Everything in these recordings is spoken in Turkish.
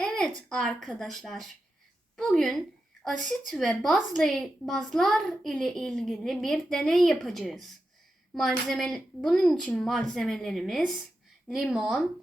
Evet arkadaşlar. Bugün asit ve bazla, bazlar ile ilgili bir deney yapacağız. Malzeme, bunun için malzemelerimiz limon,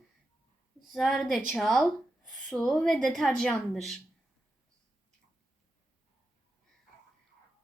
zerdeçal, su ve deterjandır.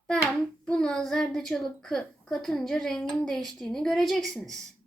Ben buna zerdeçalı ka- katınca rengin değiştiğini göreceksiniz.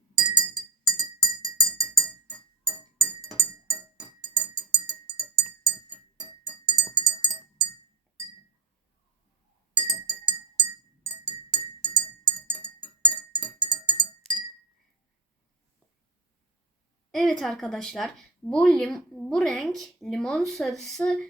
Evet arkadaşlar, bu lim bu renk limon sarısı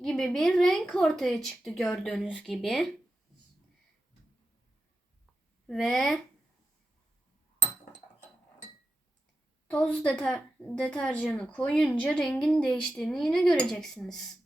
gibi bir renk ortaya çıktı gördüğünüz gibi. Ve toz deter deterjanı koyunca rengin değiştiğini yine göreceksiniz.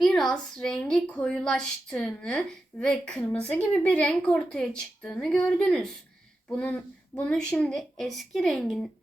Biraz rengi koyulaştığını ve kırmızı gibi bir renk ortaya çıktığını gördünüz. Bunun bunu şimdi eski rengin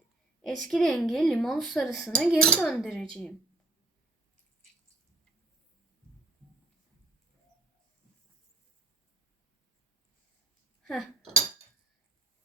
eski rengi limon sarısına geri döndüreceğim. Heh.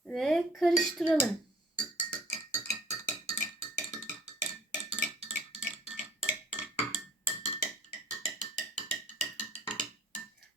Ve karıştıralım.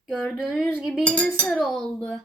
Gördüğünüz gibi yine sarı oldu.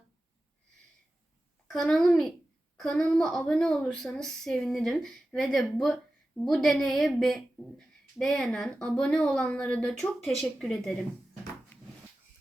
Kanalım kanalıma abone olursanız sevinirim ve de bu bu deneye be- beğenen abone olanlara da çok teşekkür ederim.